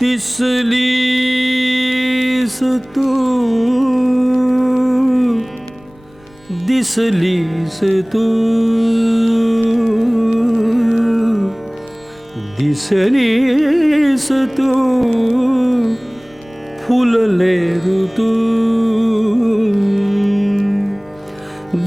दिसलीस तू दिसलीस तू दिसलीस तू फुलले ऋतू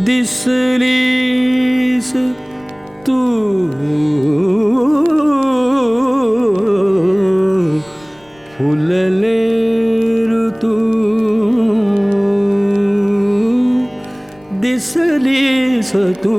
दिसलीस तू दिसलीस तू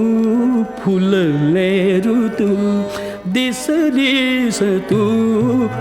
फुलले ऋतू दिसलीस तू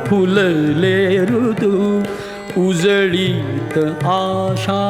फुलले ऋतू उजळीत आशा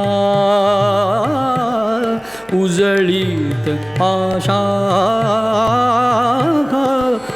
उजळीत आशा।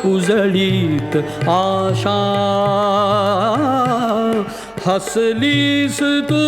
उजळीत आशा। हसलीस तू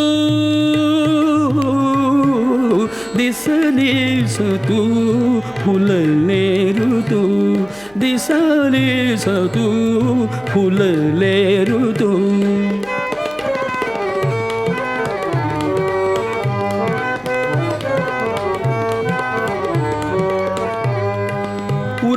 ದಿಸಲೇಸತು ಹುಲಲೇರುದು ದಿಸಲೇಸತು ಹುಲಲೇರುದು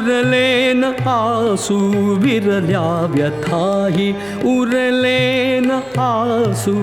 उरलेन आसू विरल्या व्यथाही उरलेन आसू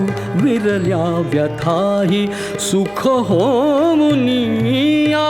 विरल्या व्यथाही सुख हो मुनिया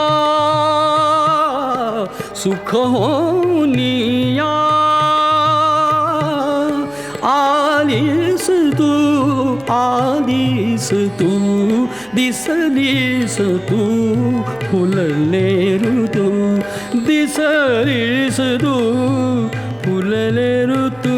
सुख हो मुनिया ಆಲಿಸು ಆಲಿಸು ದಿಸಲಿಸು ಹುಲನೇರುತು ದಿಸಲಿಸು ಹುಲನೇರುತು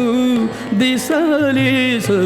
ದಿಸಲಿಸು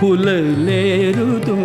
ಹುಲನೇರುತು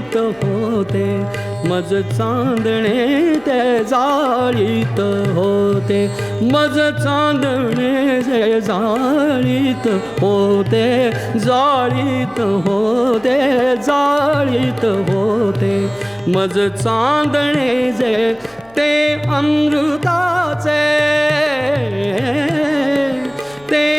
जाळीत होते. मज चांदणे ते जाळीत होते. मज चांदणे जे जाळीत होते. जाळीत होते जाळीत होते. मज चांदणे जे ते अमृताचे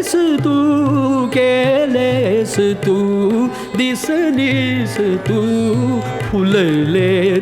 केलेस तू केलेस तू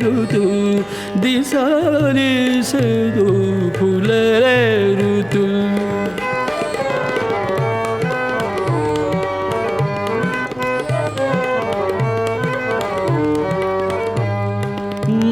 ऋतू दिसलीस तू फुलले ऋतू।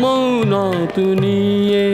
मौनातुनिये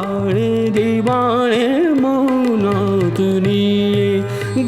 काळे दिवाणे मौनात निये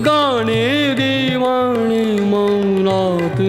गाणे देवाणे मौनात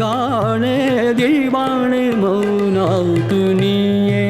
गाणे दिवाणे मौनात निये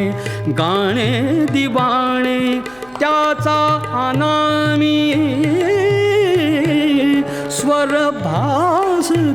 गाणे दिवाणे त्याचा अनामी स्वरभा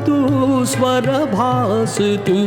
तू स्वर भास तू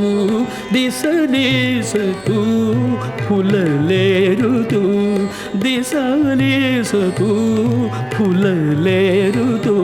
दिसलीस तू। फुलले ऋतू दिसलीस तू फुलले ऋतू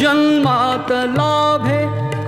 जन्मात लाभे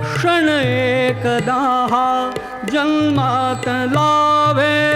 क्षण एकदा जन्मात लाभे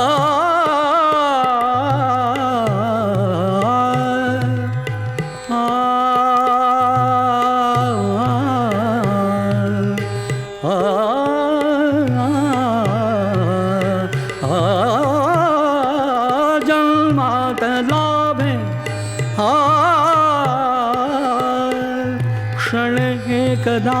एकदा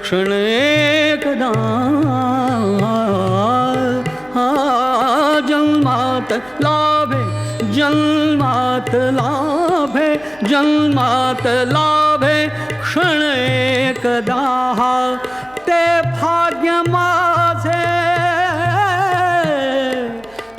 क्षण एकदा हा जन्मात लाभे जन्मात लाभे जन्मात लाभे क्षण एकदा ते भाग्य माझे।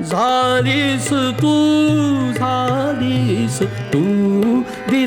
झालीस तू झालीस तू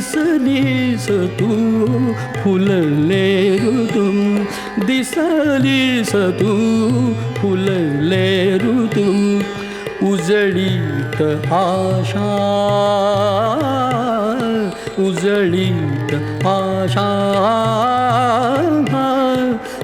दिसलीस तू फुलले ऋतू दिसलीस तू फुलले ऋतू उजळीत आशा उजळीत आशा.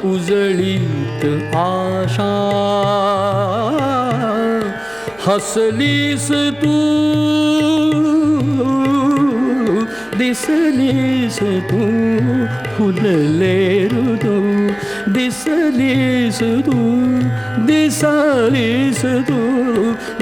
उजळीत आशा. हसलीस तू ದಿಸಲಿಸುದು ಹುದಲೇರುದು ದಿಸಲಿಸುದು ದಿಸಲಿಸುದು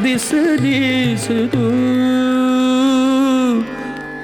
ದಿಸಲಿಸುದು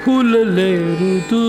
ಹುಲಲೇರುದು